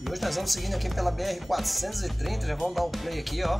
E hoje nós vamos seguindo aqui pela BR-430, já vamos dar um play aqui, ó.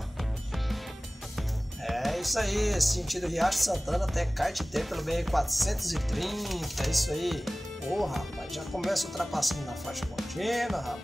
É isso aí, sentido Riacho Santana até Caetité pelo BR-430, é isso aí. Porra, rapaz, já começa ultrapassando na faixa contínua, rapaz.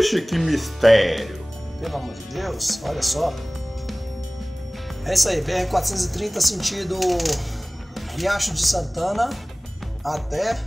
Ixi, que mistério. Pelo amor de Deus, olha só. É isso aí, BR-430 sentido Riacho de Santana até...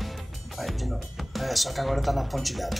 Aí, de novo. É, só que agora tá na pontilhada.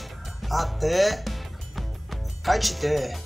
Até Caetité.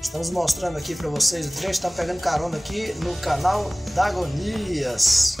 Estamos mostrando aqui para vocês, o trecho está pegando carona aqui no canal Dagonias.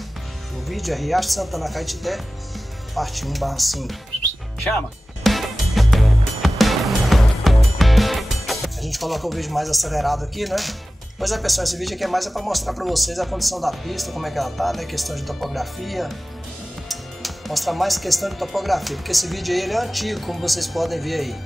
O vídeo é Riacho Santana Caetité, parte 1 barra 5. Chama! A gente coloca o vídeo mais acelerado aqui, né? Pois é pessoal, esse vídeo aqui é mais é para mostrar para vocês a condição da pista, como é que ela tá, né? Questão de topografia, mostrar mais questão de topografia, porque esse vídeo aí ele é antigo, como vocês podem ver aí.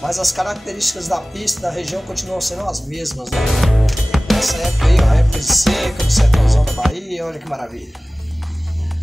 Mas as características da pista da região continuam sendo as mesmas, né? Nessa época aí, a época de seca, no sertãozão da Bahia, olha que maravilha.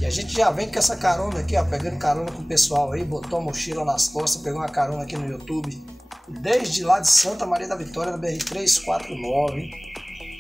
E a gente já vem com essa carona aqui, ó, pegando carona com o pessoal aí, botou a mochila nas costas, pegou uma carona aqui no YouTube. Desde lá de Santa Maria da Vitória, na BR-349.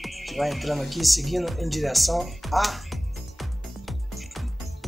A gente vai entrando aqui, seguindo em direção a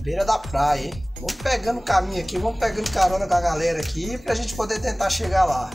beira da praia, hein? Vamos pegando o caminho aqui, vamos pegando carona com a galera aqui pra gente poder tentar chegar lá.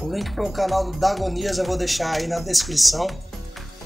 O link para o canal do Dagonias eu vou deixar aí na descrição.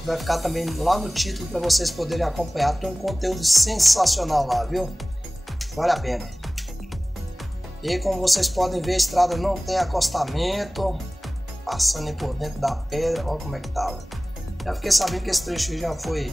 Vai ficar também lá no título para vocês poderem acompanhar. Tem um conteúdo sensacional lá, viu? Vale a pena. E como vocês podem ver, a estrada não tem acostamento. Passando por dentro da pedra. Olha como é que tá. Já fiquei sabendo que esse trecho já foi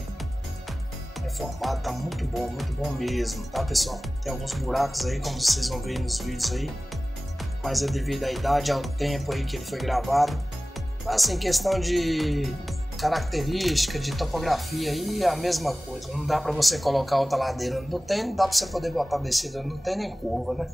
reformado, tá muito bom, muito bom mesmo, tá pessoal? Tem alguns buracos aí, como vocês vão ver nos vídeos aí, mas é devido à idade, ao tempo aí que ele foi gravado. Mas assim, questão de característica, de topografia aí é a mesma coisa, não dá para você colocar outra ladeira, não tem, não dá para você poder botar descida, não tem nem curva, né?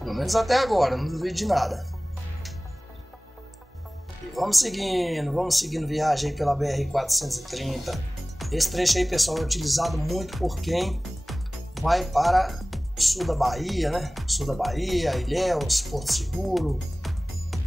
Pelo menos até agora, não duvido de nada. E vamos seguindo, vamos seguindo viagem pela BR-430. Esse trecho aí, pessoal, é utilizado muito por quem vai para o sul da Bahia, né? Sul da Bahia, Ilhéus, Porto Seguro.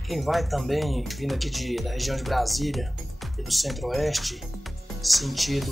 Quem vai também vindo aqui de, da região de Brasília e do centro-oeste, sentido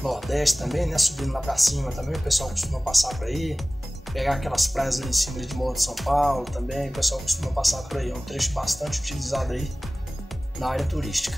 nordeste também, né? Subindo lá para cima também, o pessoal costuma passar por aí. Pegar aquelas praias ali em cima de Morro de São Paulo também, o pessoal costuma passar por aí. É um trecho bastante utilizado aí na área turística.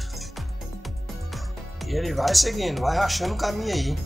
E ele vai seguindo, vai rachando o caminho aí.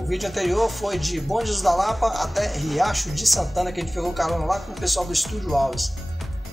O vídeo anterior foi de Bondes da Lapa até Riacho de Santana, que a gente pegou carona lá com o pessoal do Estúdio Alves.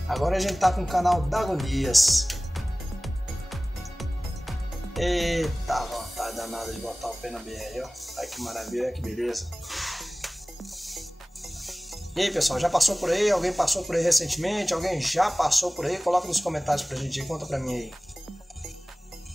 Agora a gente tá com o canal Dagonias. Eita, vontade danada de botar o pé na BR, ó. Ai que maravilha, que beleza. E aí pessoal, já passou por aí? Alguém passou por aí recentemente? Alguém já passou por aí? Coloca nos comentários pra gente aí, conta pra mim aí.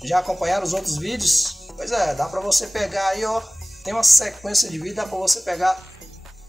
Já acompanharam os outros vídeos? Pois é, dá pra você pegar aí, ó. Tem uma sequência de vídeo, dá pra você pegar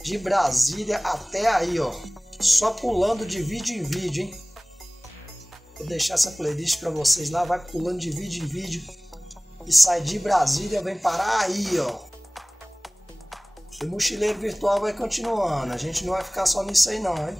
de Brasília até aí, ó. Só pulando de vídeo em vídeo, hein? Vou deixar essa playlist pra vocês lá, vai pulando de vídeo em vídeo. E sai de Brasília, vem parar aí, ó. O mochileiro virtual vai continuando. A gente não vai ficar só nisso aí não, hein?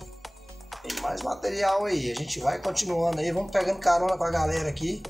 Tem mais material aí. A gente vai continuando aí. Vamos pegando carona com a galera aqui.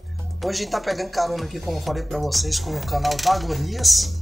Hoje a gente tá pegando carona aqui, como eu falei para vocês, com o canal da Agonias,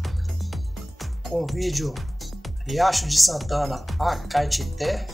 com o vídeo Riacho de Santana a Caetité.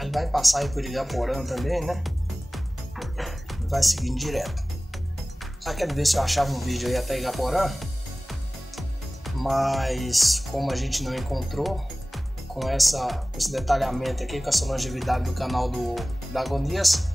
Ele vai passar aí por Igaporã também, né? Vai seguindo direto. Só quero ver se eu achava um vídeo aí até Igaporã. Mas como a gente não encontrou, com essa, esse detalhamento aqui, com essa longevidade do canal do da Agonias,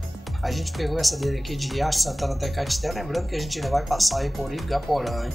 a gente pegou essa dele aqui de Riacho Santana até Caeté, lembrando que a gente ainda vai passar aí por Igaporã, hein?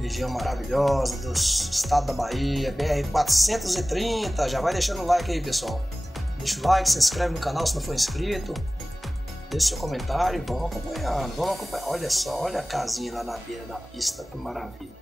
Região maravilhosa do estado da Bahia, BR 430. Já vai deixando o like aí, pessoal. Deixa o like, se inscreve no canal se não for inscrito. Deixe seu comentário e vamos acompanhando. Vamos acompanhar. Olha só, olha a casinha lá na beira da pista, que maravilha.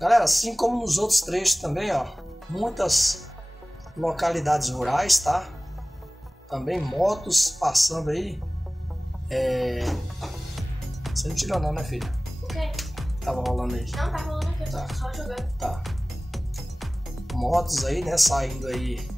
Galera, assim como nos outros trechos também, ó, muitas localidades rurais, tá? Também motos passando aí. É... Você não tirou não, né, filha? O quê? Tava rolando aí. Não, tá rolando aqui, eu Tá. Só jogando. Tá. Motos aí, né? Saindo aí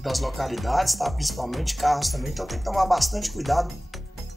das localidades, tá? Principalmente carros também. Então tem que tomar bastante cuidado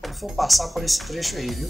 quando for passar por esse trecho aí, viu?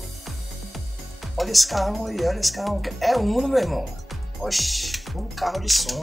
Olha esse carro aí, olha esse carro. É Uno, meu irmão. Oxi, um carro de som.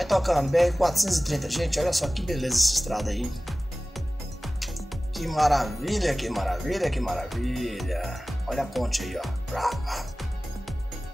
Vai tocando, BR-430. Gente, olha só que beleza essa estrada aí. Que maravilha, que maravilha, que maravilha. Olha a ponte aí, ó.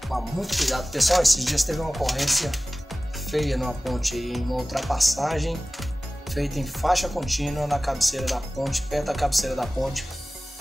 Toma muito cuidado. Pessoal, esses dias teve uma ocorrência feia numa ponte aí, uma ultrapassagem feita em faixa contínua na cabeceira da ponte, perto da cabeceira da ponte.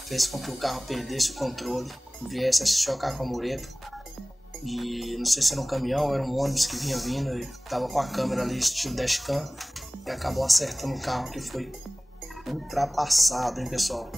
Fez com que o carro perdesse o controle, viesse a se chocar com a mureta. E não sei se era um caminhão era um ônibus que vinha vindo e tava com a câmera ali, estilo dashcam, e acabou acertando o carro que foi ultrapassado, hein, pessoal?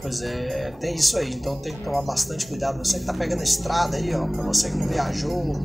Pois é, tem isso aí, então tem que tomar bastante cuidado. Você que tá pegando a estrada aí, ó, pra você que não viajou,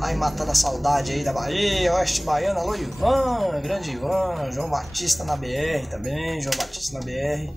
tá aí matando a saudade aí da Bahia, Oeste Baiana, alô Ivan, grande Ivan, João Batista na BR também, João Batista na BR.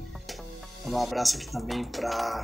Um abraço aqui também pra,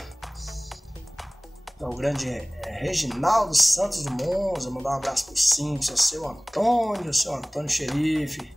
pra o grande é, Reginaldo Santos do Monza, mandar um abraço pro Simpson, seu Antônio, seu Antônio Xerife.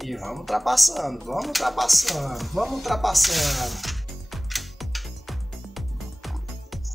E vamos ultrapassando, vamos ultrapassando, vamos ultrapassando.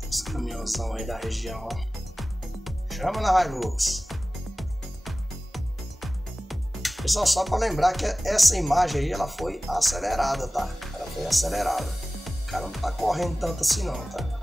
Esse caminhãozão aí da região, ó. Chama na Hilux. Pessoal, só para lembrar que essa imagem aí, ela foi acelerada, tá? Ela foi acelerada. O cara não tá correndo tanto assim não, tá?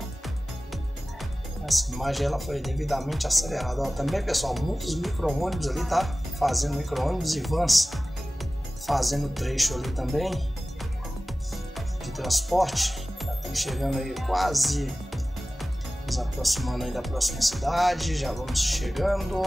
Essa imagem ela foi devidamente acelerada. Ó, também, pessoal, muitos micro-ônibus ali, tá? Fazendo micro-ônibus e vans fazendo trecho ali também de transporte. Já estamos chegando aí quase nos aproximando aí da próxima cidade, já vamos chegando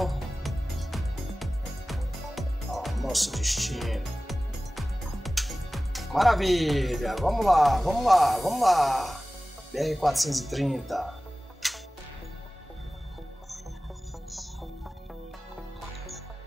ao nosso destino. Maravilha, vamos lá, vamos lá, vamos lá. BR 430.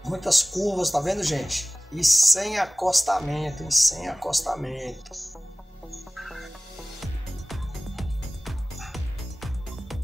Muitas curvas, tá vendo, gente? E sem acostamento, hein? sem acostamento.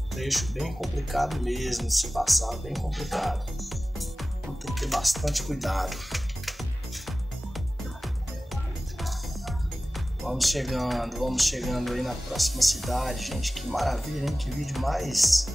Trecho bem complicado mesmo de se passar, bem complicado. Então tem que ter bastante cuidado. Vamos chegando, vamos chegando aí na próxima cidade, gente. Que maravilha, hein? Que vídeo mais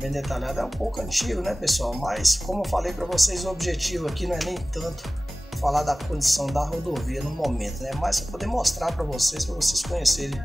bem detalhado. É um pouco antigo, né, pessoal? Mas, como eu falei para vocês, o objetivo aqui não é nem tanto falar da condição da rodovia no momento, né? Mas poder mostrar para vocês, para vocês conhecerem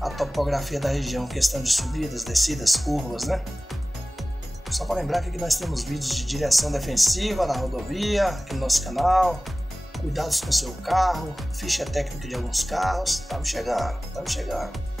a topografia da região, questão de subidas, descidas, curvas, né? Só para lembrar que aqui nós temos vídeos de direção defensiva na rodovia, aqui no nosso canal, cuidados com seu carro, ficha técnica de alguns carros, estamos chegando, estamos chegando.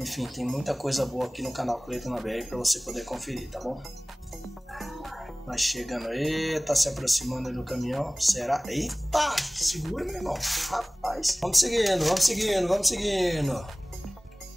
Enfim, tem muita coisa boa aqui no canal Cleiton BR para você poder conferir, tá bom? Vai chegando aí, tá se aproximando do caminhão. Será? Eita! Segura, meu irmão. Rapaz. Vamos seguindo, vamos seguindo, vamos seguindo.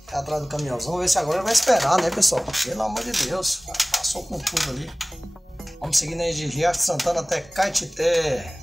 Tá atrás do caminhão. Vamos ver se agora vai esperar, né, pessoal? Pelo amor de Deus. Passou com tudo ali. Vamos seguindo aí de Riacho Santana até Caetité.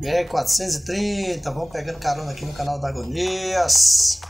BR 430. Vamos pegando carona aqui no canal da Agonias.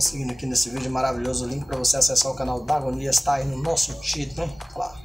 seguindo aqui nesse vídeo maravilhoso. O link para você acessar o canal da Agonia está aí no nosso título, hein? Lá.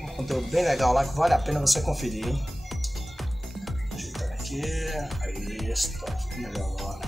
Um conteúdo bem legal lá que vale a pena você conferir, hein? Ajeitar aqui. Aí, está melhor agora.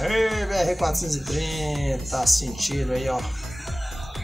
Ei, BR-430, sentido aí, ó.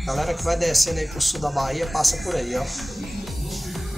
Galera que vai descendo aí pro sul da Bahia, passa por aí, ó.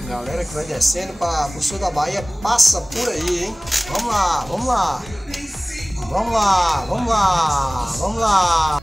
Galera que vai descendo para o sul da Bahia, passa por aí, hein? Vamos lá, vamos lá. Vamos lá, vamos lá, vamos lá.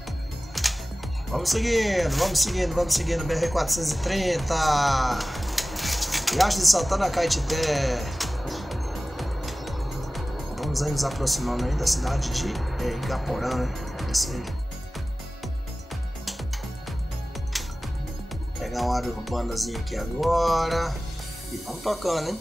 Vamos seguindo, vamos seguindo, vamos seguindo. BR-430. Riacho de Santana, Caetité. Vamos aí nos aproximando aí da cidade de é, Igaporã, né? Esse... Pegar uma área urbanazinha aqui agora. E vamos tocando, hein?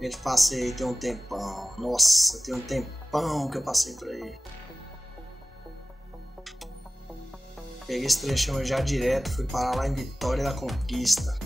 Gente, passei tem um tempão. Nossa, tem um tempão que eu passei por aí. Peguei esse trechão já direto, fui parar lá em Vitória da Conquista.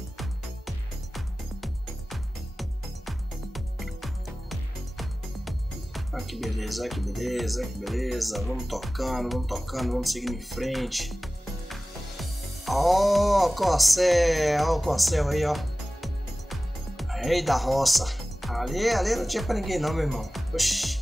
Que beleza, que beleza, que beleza. Vamos tocando, vamos tocando, vamos seguindo em frente. Ó, oh, Corcel, ó o Corcel aí, ó. Rei da roça. Ali, ali não tinha pra ninguém não, meu irmão. Oxi.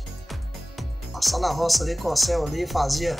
Passar na roça ali, Corcel ali, fazia.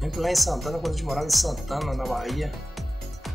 Lembro lá em Santana, quando a gente morava em Santana, na Bahia.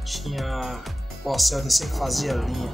Tinha Corcel desse que fazia linha.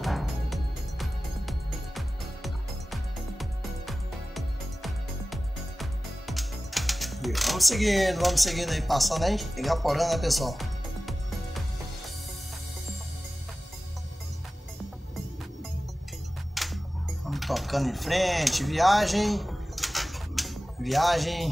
Vamos seguindo, vamos seguindo aí, passando aí. Igaporã, né, pessoal? tocando em frente, viagem, viagem,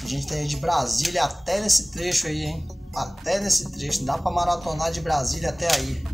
a gente tem de Brasília até nesse trecho aí, hein, até nesse trecho, dá para maratonar de Brasília até aí.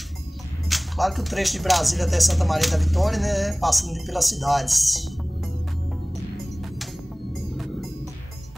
Claro que o trecho de Brasília até Santa Maria da Vitória, né, passando pelas cidades.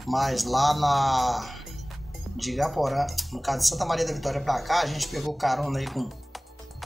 Mas lá na de Igaporã, no caso de Santa Maria da Vitória para cá, a gente pegou carona aí com,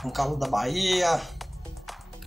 o Calor da Bahia,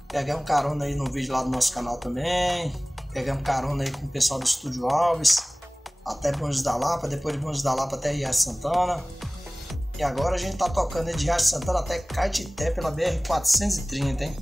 Pegamos carona aí no vídeo lá do nosso canal também. Pegamos carona aí com o pessoal do Estúdio Alves. Até Bons da Lapa, depois de Bons da Lapa até Riacho Santana. E agora a gente tá tocando de Riacho Santana até Caetité pela BR-430, hein?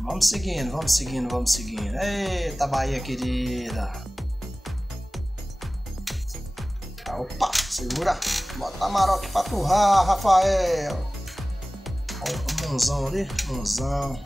Vamos seguindo, vamos seguindo, vamos seguindo. Eita, Bahia querida. Opa, segura. Bota a maroca pra turrar, Rafael. Olha o Monzão ali, Monzão.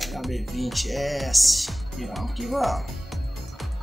HB20S. E vamos que vamos.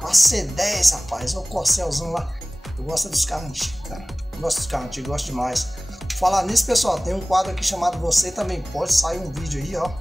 A C10, rapaz. Olha o Corcelzão lá. Eu gosto dos carros antigos, cara. Eu gosto dos carros antigos, gosto demais. Falar nisso, pessoal, tem um quadro aqui chamado Você Também Pode. Saiu um vídeo aí, ó.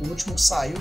O último que saiu.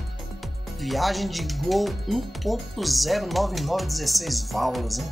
Viagem de Gol 1.09916 válvulas, hein?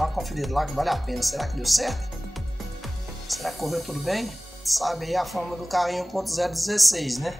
Dá uma conferida lá que vale a pena. Será que deu certo? Será que correu tudo bem? sabe aí a forma do carrinho 1.016, né?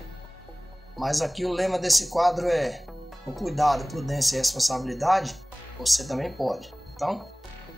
Mas aqui o lema desse quadro é com cuidado, prudência e responsabilidade, você também pode. Então,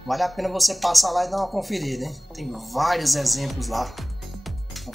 vale a pena você passar lá e dar uma conferida, hein? Tem vários exemplos lá.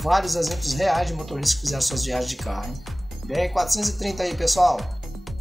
Vários exemplos reais de motoristas que fizeram suas viagens de carro, hein? BR-430 aí, pessoal.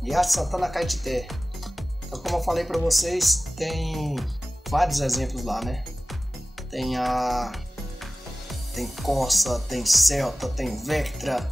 Viagem Santana Caetité. Então, como eu falei para vocês, tem vários exemplos lá, né? Tem a tem Corsa, tem Celta, tem Vectra,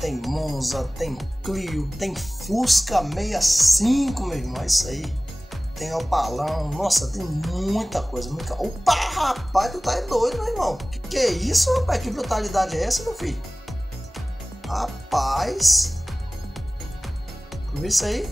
tem Monza, tem Clio, tem Fusca 65, meu irmão, é isso aí. Tem Opalão, nossa, tem muita coisa, muita... Opa, rapaz, tu tá doido, meu irmão. Que que é isso, rapaz? Que brutalidade é essa, meu filho? Rapaz. Viu isso aí?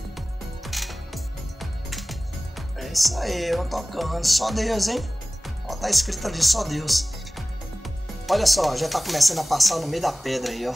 Isso aí, eu tocando. Só Deus, hein? Ó, tá escrito ali, só Deus. Olha só, já tá começando a passar no meio da pedra aí, ó.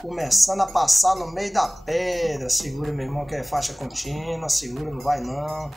Começando a passar no meio da pedra. Segura, meu irmão, que é faixa contínua. Segura, não vai não.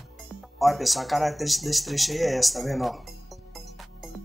Olha, pessoal, a característica desse trecho aí é essa, tá vendo, ó?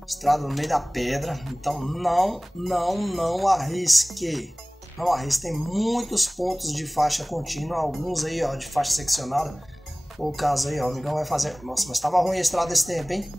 Estrada no meio da pedra. Então, não, não, não arrisque. Não arrisque. Tem muitos pontos de faixa contínua. Alguns aí, ó, de faixa seccionada. O caso aí, ó, o amigão vai fazer... Nossa, mas tava ruim a estrada esse tempo, hein?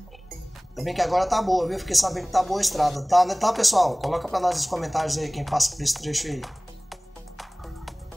Também que agora tá boa, viu? Fiquei sabendo que tá boa a estrada. Tá, né? Tá, pessoal? Coloca pra nós nos comentários aí quem passa por esse trecho aí.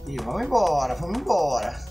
E vamos embora, vamos embora.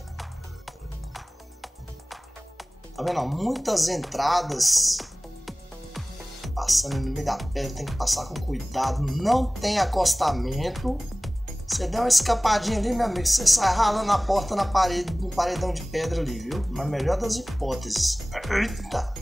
Tá vendo? Muitas entradas. Passando no meio da pedra, tem que passar com cuidado. Não tem acostamento. Você der uma escapadinha ali, meu amigo, você sai ralando a porta na parede, no paredão de pedra ali, viu? Na melhor das hipóteses. Eita!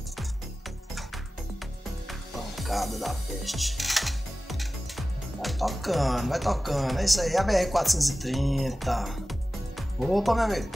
pancada da peste. Vai tocando, vai tocando. É isso aí, a BR-430. Opa, meu amigo.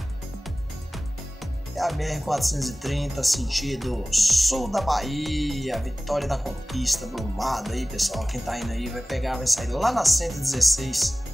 É a BR-430, sentido sul da Bahia, Vitória da Conquista, Brumado aí, pessoal. Quem tá indo aí vai pegar, vai sair lá na 116.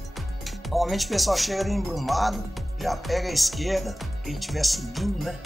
Normalmente o pessoal chega ali em Brumado, já pega a esquerda, quem estiver subindo, né?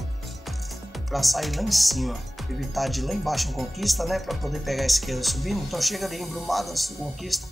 Pra sair lá em cima evitar de lá embaixo em Conquista, né? Para poder pegar a esquerda subindo. Então chega ali embrumado antes do Conquista,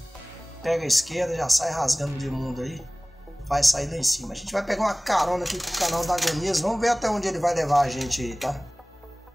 pega a esquerda, já sai rasgando de mundo aí, vai sair lá em cima. A gente vai pegar uma carona aqui com o canal da Agonias, vamos ver até onde ele vai levar a gente aí, tá?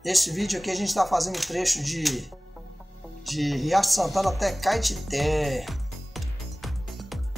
Esse vídeo aqui a gente está fazendo trecho de, de Riacho Santana até Caetité.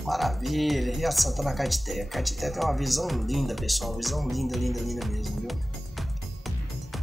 Maravilha, Riacho Santana Caetité. Caetité tem uma visão linda, pessoal. Visão linda, linda, linda mesmo, viu?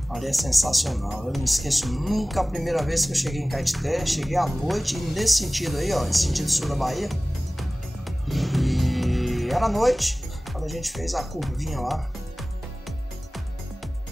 Olha, é sensacional. Eu não esqueço nunca a primeira vez que eu cheguei em Caetité. Cheguei à noite, e nesse sentido aí, ó, nesse sentido sul da Bahia. E era noite, quando a gente fez a curvinha lá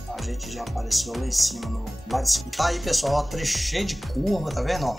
a gente já apareceu lá em cima, no lado de cima. Tá aí, pessoal, ó, trecho cheio de curva, tá vendo, ó?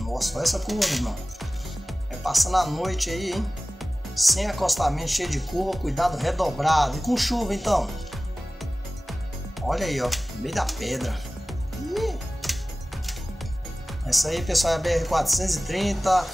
Nossa, olha essa curva, irmão. Passando a noite aí, hein? Sem acostamento, cheio de curva, cuidado redobrado. E com chuva, então. Olha aí, ó, no meio da pedra. Ih. Essa aí, pessoal, é a BR-430,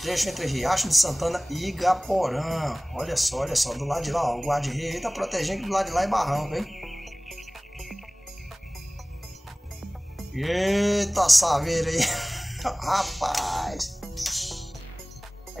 trecho entre Riacho de Santana e Igaporã. Olha só, olha só, do lado de lá, ó, o guarda-rei tá protegendo do lado de lá é barranco, hein? Eita saveira aí. Rapaz.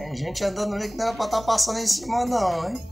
Tem gente andando ali que não era pra estar tá passando em cima não, hein?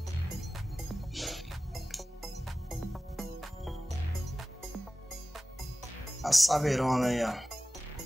A saveirona aí, ó.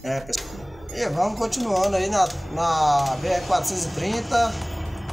É, pessoal. E vamos continuando aí na, na BR-430.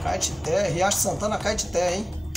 Caetité, Riacho Santana, Caetité, hein?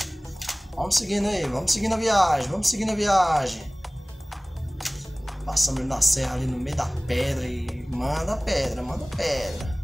Vamos seguindo aí, vamos seguindo a viagem, vamos seguindo a viagem. Passando na serra ali no meio da pedra e manda pedra, manda pedra.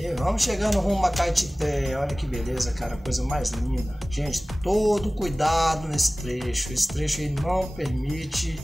E vamos chegando rumo a Caetité. Olha que beleza, cara, coisa mais linda. Gente, todo cuidado nesse trecho. Esse trecho aí não permite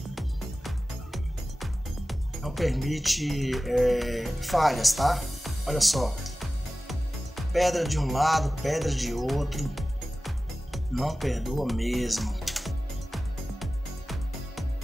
não permite é, falhas, tá? Olha só, pedra de um lado, pedra de outro, não perdoa mesmo.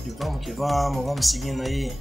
E vamos que vamos, vamos seguindo aí.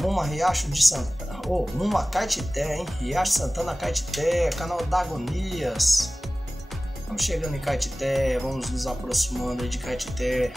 Rumo a Riacho de Santana. Oh, rumo a Caetité, hein? Riacho Santana Caetité, canal da Agonias. Vamos chegando em Caetité, vamos nos aproximando de Caetité.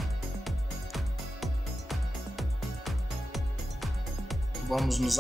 Vamos nos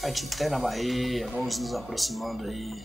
Caetité na Bahia, vamos nos aproximando aí.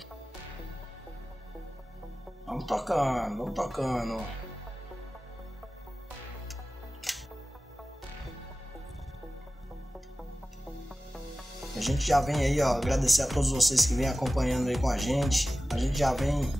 Vamos tocando, vamos tocando. A gente já vem aí, ó, agradecer a todos vocês que vêm acompanhando aí com a gente. A gente já vem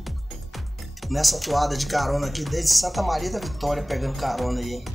nessa toada de carona aqui desde Santa Maria da Vitória pegando carona aí.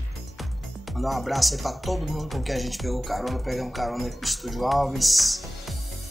Mandar um abraço aí pra todo mundo com que a gente pegou carona. Pegamos carona aí pro Estúdio Alves.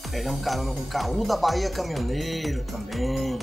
Pegamos carona com o Caú da Bahia Caminhoneiro também.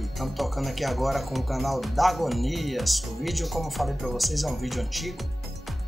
Estamos tocando aqui agora com o canal Dagonias. O vídeo, como falei pra vocês, é um vídeo antigo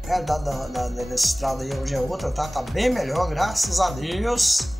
realidade da, da, dessa estrada aí hoje é outra, tá? Tá bem melhor, graças a Deus.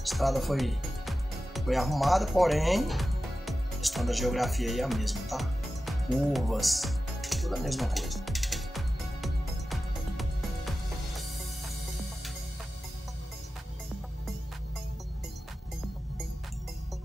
A estrada foi, foi arrumada, porém, a questão da geografia aí é a mesma, tá? Curvas, tudo a mesma coisa.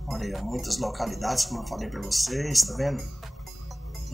Olha aí, muitas localidades, como eu falei para vocês, tá vendo?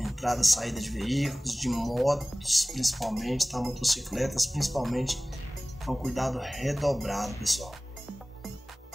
Entrada e saída de veículos, de motos principalmente, tá? motocicletas principalmente, com cuidado redobrado, pessoal.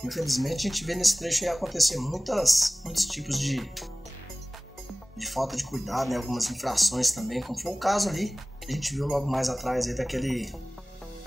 Infelizmente a gente vê nesse trecho aí acontecer muitas, muitos tipos de, de falta de cuidado, né? algumas infrações também, como foi o caso ali, que a gente viu logo mais atrás aí daquele,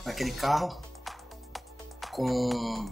daquele carro com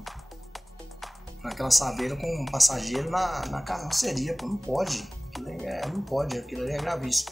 naquela sabeira com um passageiro na, na carroceria, pô, não pode aquilo é, não pode, aquilo ali é gravíssimo.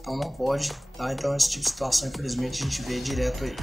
Então não pode, tá? Então esse tipo de situação, infelizmente, a gente vê direto aí.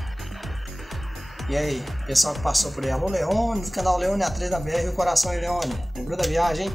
E aí, pessoal que passou por aí, alô Leone, do canal Leone A3 da BR, o coração aí, Leone. Lembrou da viagem?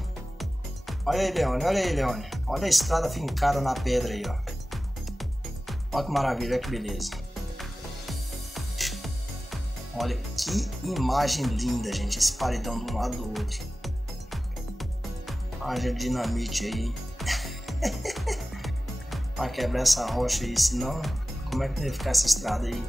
Olha aí, Leone, olha aí, Leone. Olha a estrada fincada na pedra aí, ó. Olha que maravilha, olha que beleza. Olha que imagem linda, gente, esse paredão de um lado do outro haja dinamite aí para quebrar essa rocha aí, senão como é que deve ficar essa estrada aí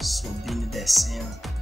subindo e descendo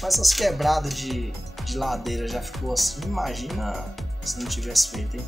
com essas quebradas de, de ladeira já ficou assim, imagina se não tivesse feito, hein?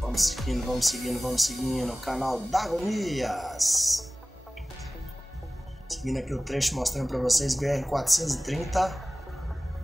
Vamos seguindo, vamos seguindo, vamos seguindo. Canal Dagonias. Seguindo aqui o trecho mostrando para vocês BR-430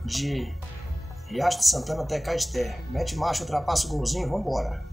de Riacho de Santana até Caeté. Mete marcha, ultrapassa o golzinho, vambora.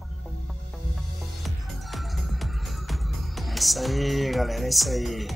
É isso aí, galera, é isso aí.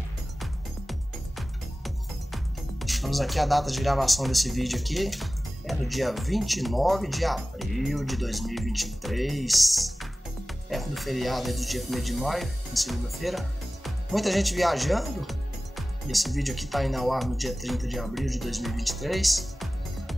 Vamos aqui a data de gravação desse vídeo aqui. É no dia 29 de abril de 2023. Perto do feriado do dia 1 de maio, na segunda-feira. Muita gente viajando. Esse vídeo aqui está indo ao ar no dia 30 de abril de 2023.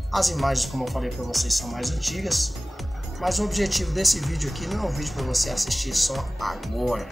As imagens, como eu falei para vocês, são mais antigas. Mas o objetivo desse vídeo aqui não é um vídeo para você assistir só agora.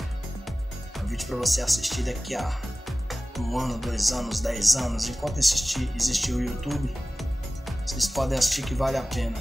É um vídeo para você assistir daqui a um ano, dois anos, dez anos, enquanto existir, existir o YouTube, vocês podem assistir que vale a pena.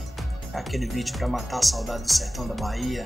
É aquele vídeo para matar a saudade do sertão da Bahia,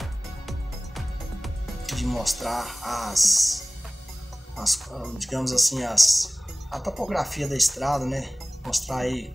de mostrar as, as digamos assim, as, a topografia da estrada, né? Mostrar aí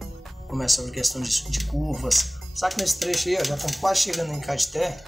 como é sobre questão de, de curvas. Sabe que nesse trecho aí, ó, já estamos quase chegando em Caeté,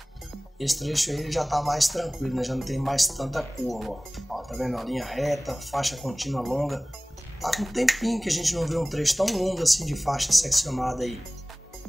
esse trecho aí já está mais tranquilo, né? já não tem mais tanta curva. Ó. ó tá vendo a linha reta, faixa contínua longa. Tá com um tempinho que a gente não vê um trecho tão longo assim de faixa seccionada aí.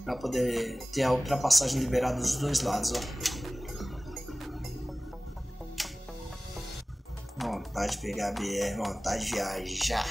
Para poder ter a ultrapassagem liberada dos dois lados. Ó. Vontade de pegar BR, vontade de viajar.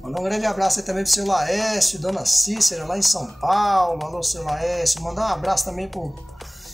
Mandar um grande abraço aí também pro seu Laércio, Dona Cícera lá em São Paulo. Alô, seu Laércio. Mandar um abraço também pro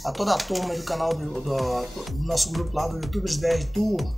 a toda a turma do canal do, do, do nosso grupo lá do YouTubers BR Tour.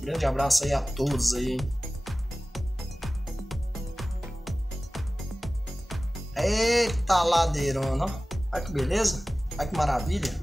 grande abraço aí a todos aí. Eita ladeirona, olha que beleza, olha que maravilha.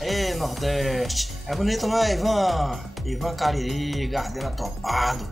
Ei Nordeste, é bonito não é Ivan? Ivan Cariri, Gardena topado.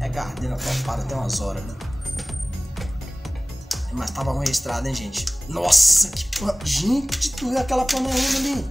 É Gardena topado até umas horas, né? Mas tava ruim a estrada, hein, gente? Nossa, que. Gente, tu viu aquela panorama ali?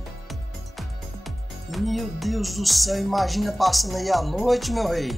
Meu Deus do céu, imagina passando aí à noite, meu rei.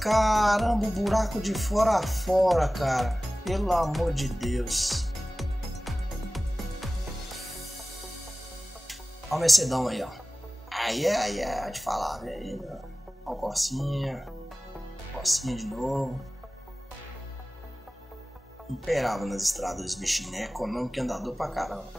Caramba, o buraco de fora a fora, cara. Pelo amor de Deus. Olha o Mercedão aí, ó. Aí é, aí é de falar, velho. Olha o Corsinha. Corsinha de novo imperava nas estradas os bichinhos, né? Econômico e andador pra caramba.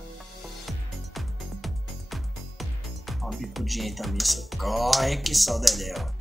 Ó, uma bicudinha aí também, corre que só Dedé, ó.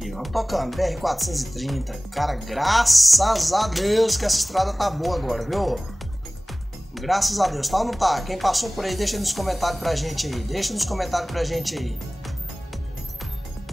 E vamos tocando, BR-430. Cara, graças a Deus que essa estrada tá boa agora, viu? Graças a Deus, tá ou não tá? Quem passou por aí, deixa nos comentários pra gente aí. Deixa nos comentários pra gente aí.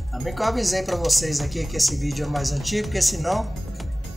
Também que eu avisei pra vocês aqui que esse vídeo é mais antigo, porque senão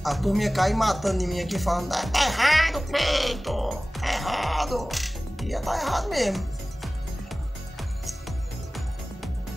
a turma ia cair matando em mim aqui, falando: tá errado, peito, tá errado. Ia tá errado mesmo.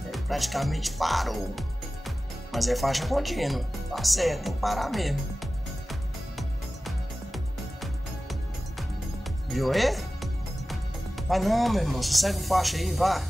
Ele praticamente parou. Mas é faixa contínua. Tá certo, parar mesmo. Vai não, meu irmão. Sossega o faixa aí, vá.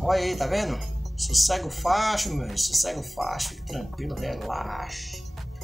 Olha aí, tá vendo? Sossega o faixa, meu. Sossega o faixa. Fique tranquilo, relaxa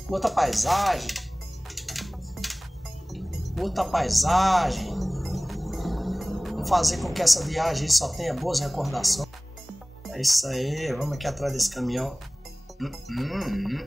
outra paisagem, outra paisagem, vamos fazer com que essa viagem só tenha boas recordações. É isso aí, vamos aqui atrás desse caminhão. Hum, hum, hum.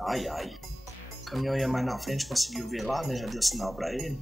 Ai, ai. Caminhão ia mais na frente, conseguiu ver lá, né? Já deu sinal para ele.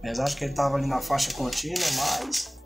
Mas acho que ele tava ali na faixa contínua, mas...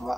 Vá.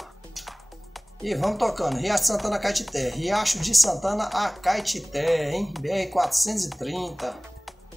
E vamos tocando. Riacho de Santana Caetité. Riacho de Santana a Caetité, hein? BR-430.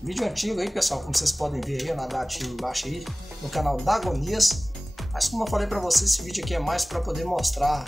Vídeo antigo aí, pessoal, como vocês podem ver aí na datinha embaixo aí, no canal da Agonias. Mas como eu falei pra vocês, esse vídeo aqui é mais para poder mostrar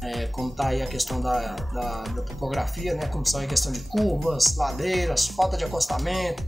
é, como tá aí a questão da, da, da, topografia, né? Como são a questão de curvas, ladeiras, falta de acostamento,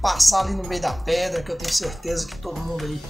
passar ali no meio da pedra, que eu tenho certeza que todo mundo aí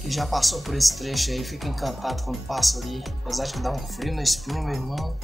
que já passou por esse trecho aí fica encantado quando passa ali. Apesar de que dá um frio na espinha, meu irmão.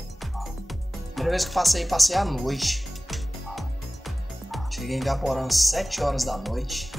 Primeira vez que passei, passei à noite. Cheguei em Gaporã às 7 horas da noite.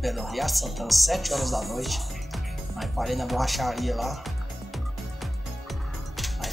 Perdão, Riacho Santana, 7 horas da noite. Aí parei na borracharia lá.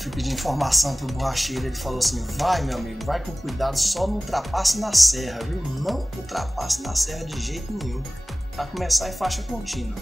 Fui pedir informação pro borracheiro. Ele falou assim: vai, meu amigo, vai com cuidado, só não ultrapasse na serra, viu? Não ultrapasse na serra de jeito nenhum. Pra começar em faixa contínua.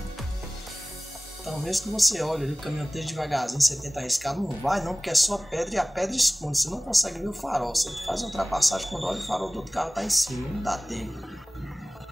Então, mesmo que você olhe ali o caminhão esteja devagarzinho, você tenta arriscar, não vai não, porque é só pedra e a pedra esconde. Você não consegue ver o farol. Você faz uma ultrapassagem quando olha o farol do outro carro tá em cima, não dá tempo.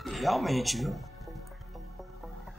E realmente, viu?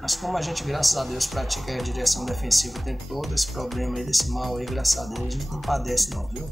Mas como a gente, graças a Deus, pratica a direção defensiva tem todo, esse problema aí, desse mal aí, graças a Deus, a gente não padece não, viu?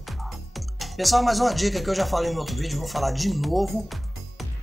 Pessoal, mais uma dica que eu já falei no outro vídeo, vou falar de novo.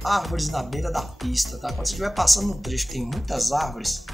Árvores na beira da pista, tá? Quando você estiver passando no trecho que tem muitas árvores,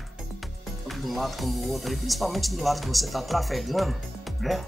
tanto de um lado como do outro, ali, principalmente do lado que você está trafegando, né?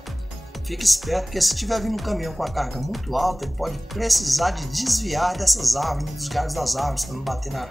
Fique esperto, porque se tiver vindo um caminhão com a carga muito alta, ele pode precisar de desviar dessas árvores, dos galhos das árvores, para não bater na.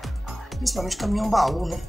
Principalmente caminhão baú, né?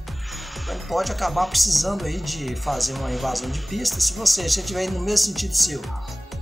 Então pode acabar precisando aí de fazer uma invasão de pista. Se você estiver no mesmo sentido seu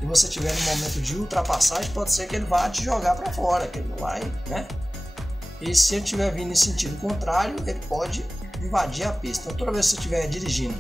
e você estiver no momento de ultrapassagem, pode ser que ele vá te jogar para fora, que ele não vai, né? E se ele estiver vindo em sentido contrário, ele pode invadir a pista. Então toda vez que você estiver dirigindo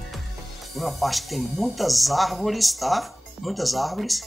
uma parte que tem muitas árvores, tá? Muitas árvores,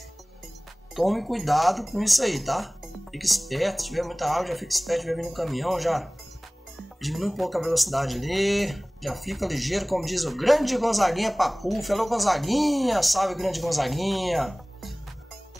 tome cuidado com isso aí, tá? Fique esperto, se tiver muita árvore, já fique esperto, se estiver vindo um caminhão, já diminui um pouco a velocidade ali, já fica ligeiro, como diz o grande Gonzaguinha Papu. Falou Gonzaguinha, salve grande Gonzaguinha.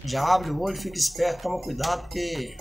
Já abre o olho, fica esperto, toma cuidado, porque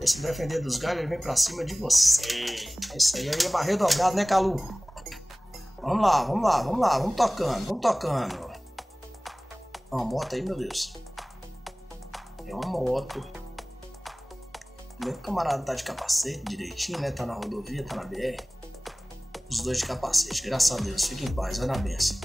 esse defender dos galhos ele vem pra cima de você. É isso aí, aí é barreiro dobrado, né, Calu? Vamos lá, vamos lá, vamos lá, vamos tocando, vamos tocando. Uma moto aí, meu Deus. É uma moto. Meu camarada tá de capacete direitinho, né? Tá na rodovia, tá na BR. Os dois de capacete, graças a Deus. Fique em paz, vai na benção.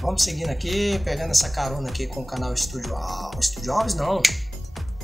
Vamos seguindo aqui, pegando essa carona aqui com o canal Estúdio Alves. Estúdio Alves não.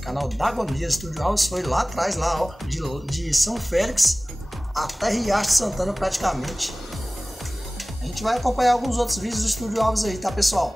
Canal da Agonia. Estúdio Alves foi lá atrás, lá, ó. De, de São Félix até Riacho Santana praticamente. A gente vai acompanhar alguns outros vídeos do Estúdio Alves aí, tá pessoal?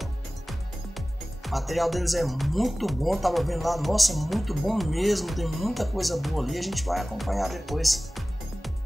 O material deles é muito bom, tava vendo lá, nossa, muito bom mesmo, tem muita coisa boa ali, a gente vai acompanhar depois.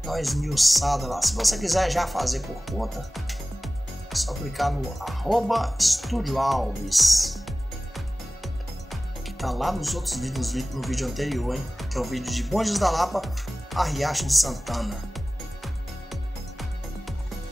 Nós esmiuçada lá. Se você quiser já fazer por conta, é só clicar no arroba Estúdio Alves. Que tá lá nos outros vídeos, no vídeo anterior, hein? Que é o vídeo de Bondes da Lapa a Riacho de Santana.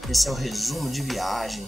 Esse é o resumo de viagem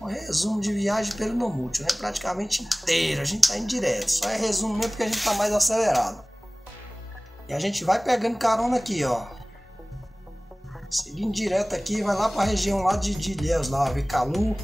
um resumo de viagem pelo Nomútil, né? Praticamente inteiro, a gente tá em direto. Só é resumo mesmo porque a gente tá mais acelerado. E a gente vai pegando carona aqui, ó. Seguindo direto aqui, vai lá para a região lá de, de Ilhéus, lá, ver Calu,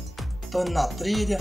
Tony na trilha,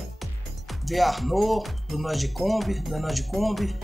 Arnaud, do Nós de Kombi, da Nós de Kombi.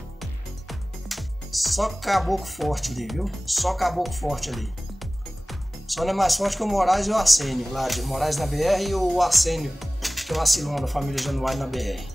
Só caboclo forte ali, viu? Só caboclo forte ali. Só não é mais forte que o Moraes e o Arsênio, lá de Moraes na BR e o Arsênio que é vacilão da família Januário na BR.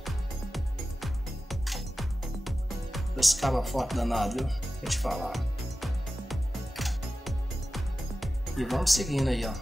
Esse cava forte danado, viu? Vou te falar. E vamos seguindo aí, ó.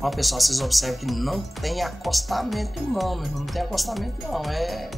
Ó, pessoal, vocês observam que não tem acostamento não, meu irmão. Não tem acostamento não. É...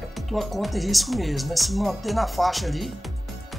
É por tua conta e risco mesmo, né? Se manter na faixa ali.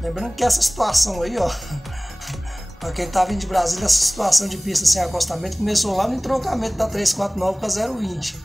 Lembrando que essa situação aí, ó. Para quem tá vindo de Brasília, essa situação de pista sem acostamento começou lá no entroncamento da 349 com a 020,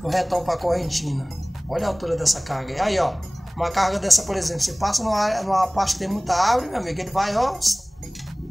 no retão para Correntina. Olha a altura dessa carga. Aí, ó, uma carga dessa, por exemplo, você passa numa, numa parte que tem muita árvore, meu amigo, ele vai, ó,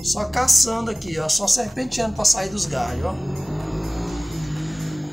só caçando aqui, ó, só serpenteando para sair dos galhos, ó.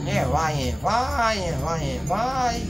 É, vai, é, vai, é, vai, é, vai.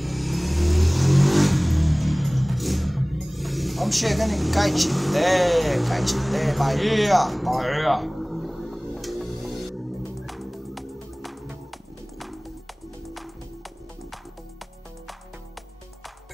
Vamos chegando em Caetité, Caetité, Bahia, Bahia.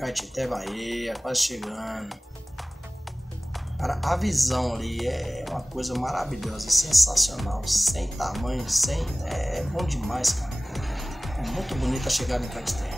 Caetité, Bahia, quase chegando. Cara, a visão ali é uma coisa maravilhosa, sensacional, sem tamanho, sem. É bom demais, cara. É muito bonita a chegada em Caetité.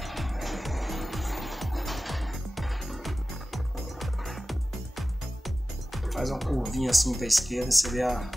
faz uma curvinha assim pra esquerda, você vê a.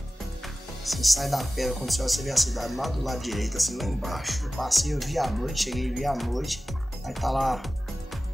Você sai da pedra quando você, você vê a cidade lá do lado direito, assim lá embaixo. Eu passei, eu vi à noite, cheguei vi à noite. Aí tá lá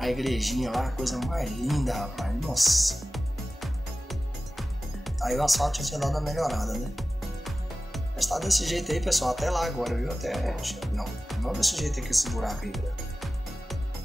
a igrejinha lá, coisa mais linda, rapaz. Nossa. Aí o asfalto tinha dado uma melhorada, né? Mas tá desse jeito aí, pessoal, até lá agora, viu? Até. Não, não desse jeito aqui esse buraco aí, velho.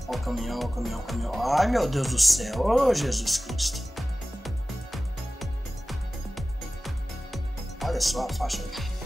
Ó o caminhão, ó o caminhão, o caminhão. Ai meu Deus do céu, ô oh, Jesus Cristo. Olha só a faixa aí.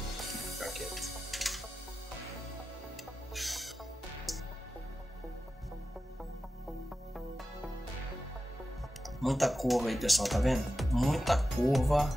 Muita curva aí, pessoal, tá vendo? Muita curva.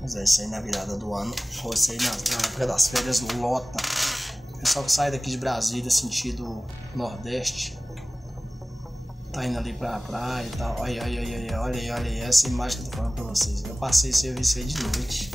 Mas é isso aí na virada do ano. Ou isso aí na, na época das férias lota. Pessoal que sai daqui de Brasília, sentido Nordeste. Tá indo ali pra praia e tal. Olha, olha, olha, olha, olha. Essa imagem que eu tô falando pra vocês. Eu passei vi isso aí de noite.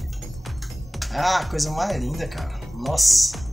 Ah, coisa mais linda, cara. Nossa.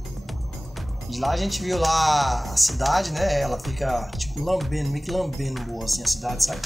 De lá a gente viu lá a cidade, né? Ela fica tipo lambendo, meio que lambendo boa assim a cidade, sabe?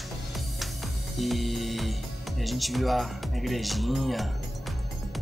E, a gente viu a, a igrejinha.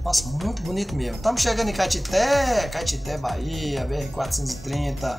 Nossa, muito bonito mesmo. Estamos chegando em Caetité, Caetité, Bahia, BR-430.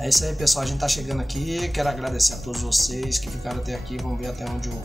É isso aí, pessoal. A gente tá chegando aqui. Quero agradecer a todos vocês que ficaram até aqui. Vamos ver até onde o,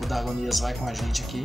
o Dagonias vai com a gente aqui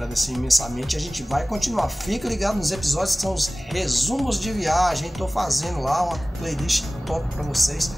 agradecer imensamente. A gente vai continuar. Fica ligado nos episódios que são os resumos de viagem. Estou fazendo lá uma playlist top para vocês.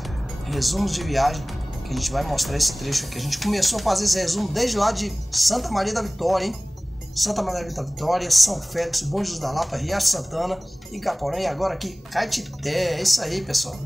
Resumos de viagem. Que a gente vai mostrar esse trecho aqui. A gente começou a fazer esse resumo desde lá de Santa Maria da Vitória, hein? Santa Maria da Vitória, São Félix, Bom Jesus da Lapa, Riacho Santana, Icaporã e agora aqui Caetité. É isso aí, pessoal.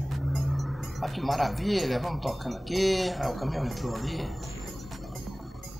Olha que maravilha. Vamos tocando aqui. Aí o caminhão entrou ali.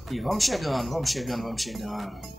E vamos chegando, vamos chegando, vamos chegando.